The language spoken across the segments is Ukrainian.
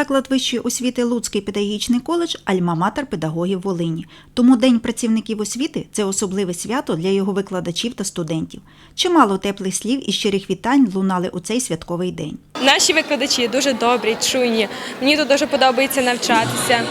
Заклад вищої освіти Луцький педагогічний коледж альма-матер педагогів Волині. Тому День працівників освіти це особливе свято для його викладачів та студентів. Чимало теплих слів і щирих вітань лунали у цей святковий день. Наші викладачі дуже добрі, чуйні. Мені тут дуже подобається навчатися,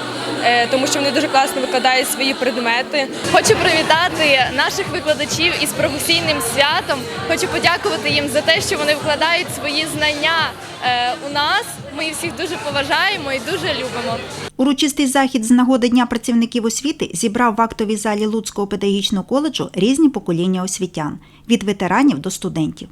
е, тому що вони дуже класно викладають свої предмети. Хочу привітати наших викладачів із професійним святом. Хочу подякувати їм за те, що вони вкладають свої знання е, у нас. Ми їх всіх дуже поважаємо і дуже любимо. Урочистий захід з нагоди Дня працівників освіти зібрав в актовій залі Луцького педагогічного коледжу різні покоління освітян від ветеранів до студентів.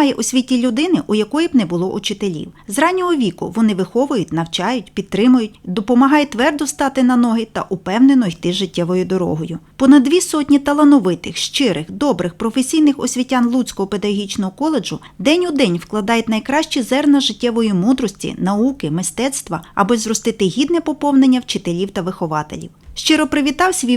Немає у світі людини, у якої б не було учителів. З раннього віку вони виховують, навчають, підтримують, допомагають твердо стати на ноги та упевнено йти життєвою дорогою. Понад дві сотні талановитих, щирих, добрих, професійних освітян Луцького педагогічного коледжу день у день вкладають найкращі зерна життєвої мудрості, науки, мистецтва, аби зростити гідне поповнення вчителів та вихователів. Щиро привітав свій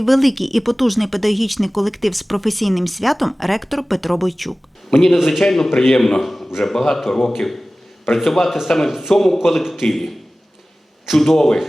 великий і потужний педагогічний колектив з професійним святом ректор Петро Бойчук. Мені надзвичайно приємно вже багато років працювати саме в цьому колективі чудових,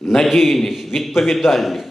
надійних, відповідальних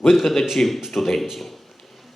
викладачів студентів.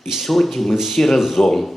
І сьогодні ми всі разом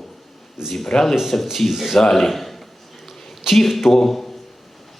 зібралися в цій залі. Ті, хто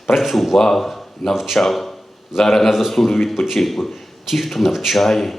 працював, навчав, зараз на заслужу відпочинку, ті, хто навчає,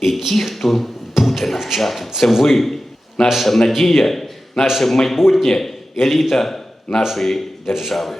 і ті, хто буде навчати. Це ви, наша надія, наше майбутнє, еліта нашої держави.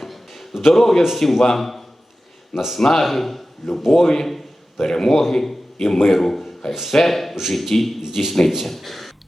Здоров'я всім вам, наснаги, любові, перемоги і миру. Хай все в житті здійсниться.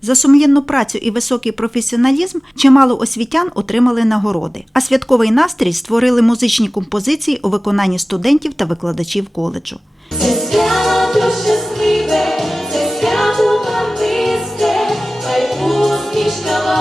За сумлінну працю і високий професіоналізм чимало освітян отримали нагороди, а святковий настрій створили музичні композиції у виконанні студентів та викладачів коледжу.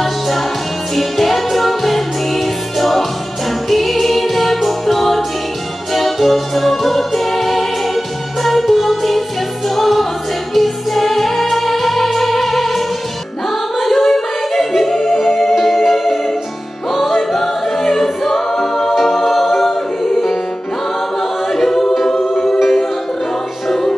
Ваша цвіте променисто, такий неповторний для кожного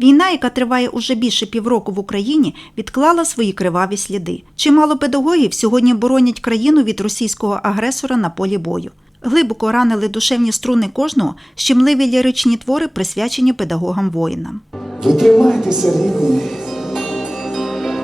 Війна, яка триває уже більше півроку в Україні, відклала свої криваві сліди. Чимало педагогів сьогодні боронять країну від російського агресора на полі бою. Глибоко ранили душевні струни кожного, щемливі ліричні твори, присвячені педагогам воїнам. Ви тримайтеся, рідні,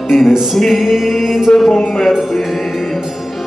і не смійте померти,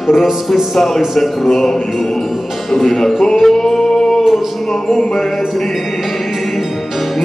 розписалися кров'ю ви на кожному метрі,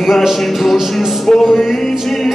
наші душі сповиті,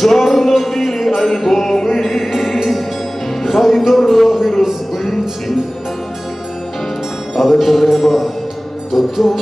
чорно-білі альбоми, хай дороги розбиті, але треба додому.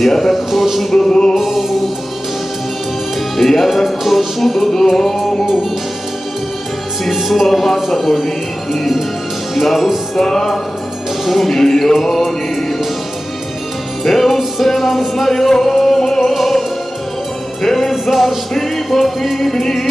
Я так хочу додому, я так хочу додому, ці слова заповітні на устах у мільйонів, нам знайомо, де ми завжди потрібні.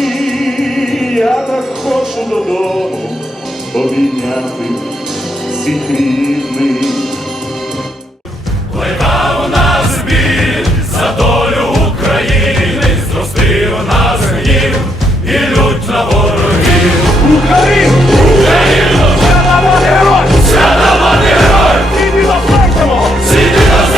Я так хочу додому обійняти всіх рідних.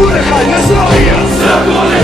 Забули, хай не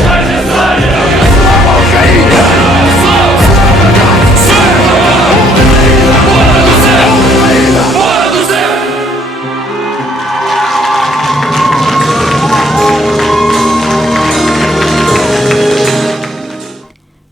хай не знає!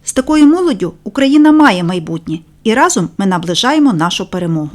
З такою молоддю Україна має майбутнє, і разом ми наближаємо нашу перемогу.